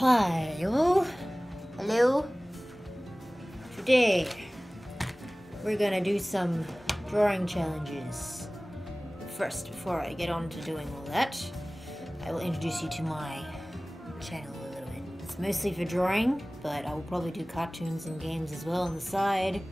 Hi, hello. Today we're gonna do some drawing challenges. First, before I get on to doing all that, I will introduce you to my channel a little bit. It's mostly for drawing, but I will probably do cartoons and games as well on the side.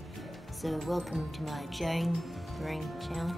So welcome to my drawing drawing channel.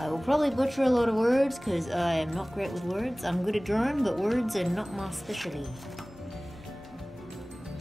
I will probably butcher a lot of words because I am not great with words. I'm good at drawing, but words are not my specialty.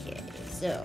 Okay, so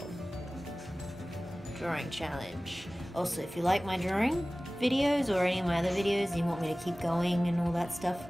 drawing challenge. Also, if you like my drawing videos or any of my other videos, and you want me to keep going and all that stuff,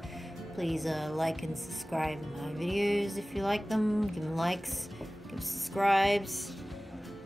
please uh, like and subscribe my videos if you like them. Give them likes, give them subscribes.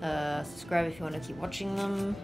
Uh, subscribe if you want to keep watching them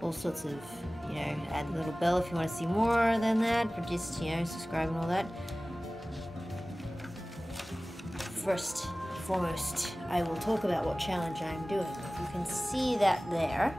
all sorts of, you know, add a little bell if you want to see more than that, but just, you know, subscribe and all that. First, foremost, I will talk about what challenge I'm doing. You can see that there,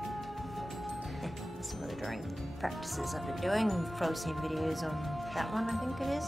some of the drawing practices I've been doing, you've probably seen videos on that one, I think it is.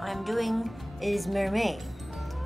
I'm doing is Mermay.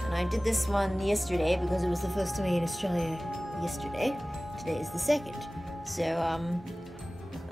And I did this one yesterday because it was the first to me in Australia yesterday. Today is the second. So, um,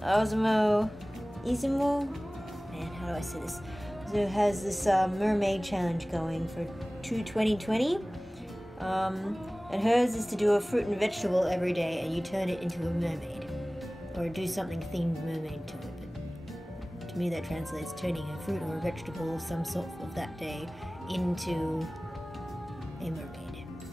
Osmo Izumo, man, how do I say this? So has this uh, mermaid challenge going for 2 2020. Um, and hers is to do a fruit and vegetable every day and you turn it into a mermaid. Or do something themed mermaid to it. But to me, that translates turning a fruit or a vegetable of some sort of that day into a mermaid.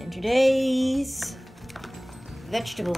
And today's vegetable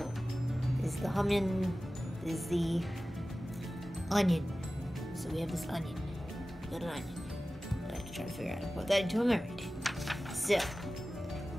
is the hummin, is the onion. So we have this onion. We got an onion. I have to try to figure out how to put that into a marriage. So,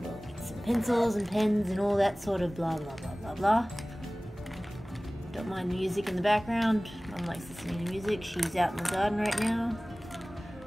we'll get some pencils and pens and all that sort of blah blah blah blah blah. Don't mind the music in the background. Mom likes listening to music. She's out in the garden right now.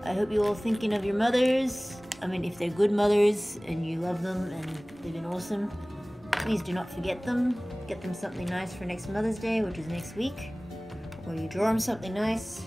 I hope you're all thinking of your mothers. I mean, if they're good mothers and you love them and they've been awesome, please do not forget them get them something nice for next Mother's Day, which is next week. Or you draw them something nice.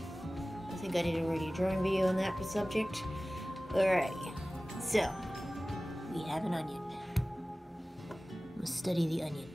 I think I did already a drawing video on that subject. Alrighty, so we have an onion. Let's study the onion.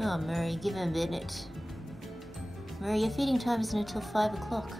Oh, Murray, give him a minute. Murray, your feeding time isn't until 5 o'clock.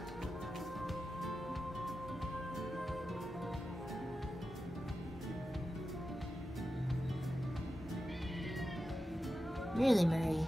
Really, Murray?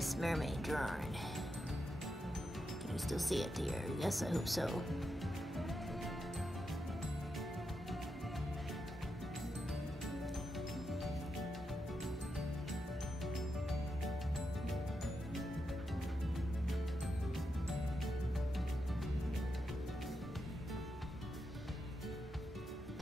This mermaid drawing. Can you still see it, dear? Yes, I hope so.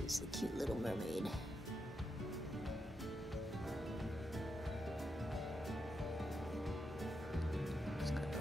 Is a cute little mermaid.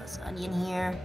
This onion here.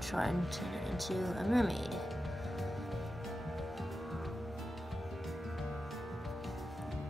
Try and turn it into a mermaid.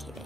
Okay.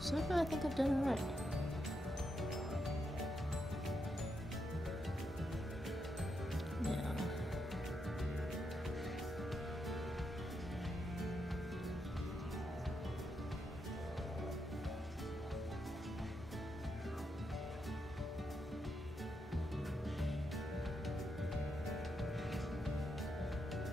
So far, I think I've done it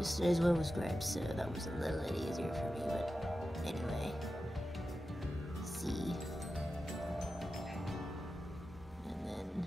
Yesterday's one was grapes, so that was a little bit easier for me, but anyway. C. And then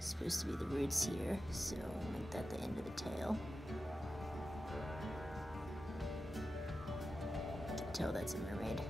supposed to be the roots here, so make that the end of the tail. Tell that's a mermaid.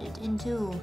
It into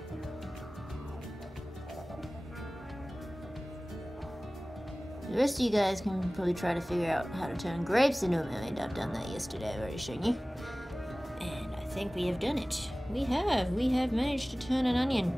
The rest of you guys can probably try to figure out how to turn grapes into a mermaid. I've done that yesterday, I've already shown you. And I think we have done it. We have. We have managed to turn an onion.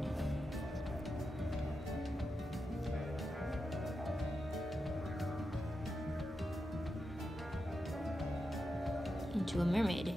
Into a mermaid.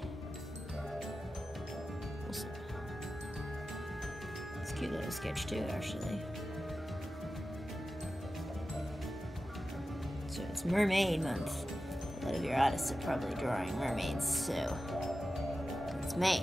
Cute little sketch too, actually. So it's mermaid month. A lot of your artists are probably drawing mermaids, so it's May.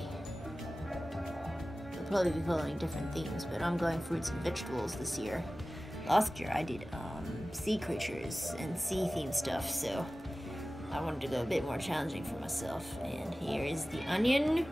We'll probably be following different themes, but I'm going fruits and vegetables this year. Last year I did um, sea creatures and sea themed stuff, so I wanted to go a bit more challenging for myself. And here is the onion.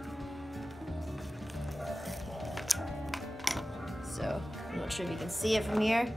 I'm not sure if you can see it from here.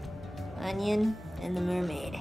Onion and the mermaid.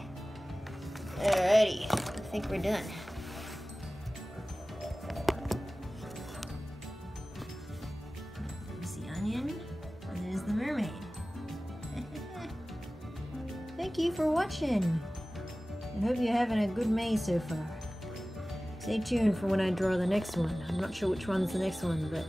Alrighty, I think we're done. There's the onion, and there's the mermaid. Thank you for watching. I hope you're having a good May so far. Stay tuned for when I draw the next one. I'm not sure which one's the next one, but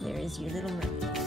there is your little mermaid.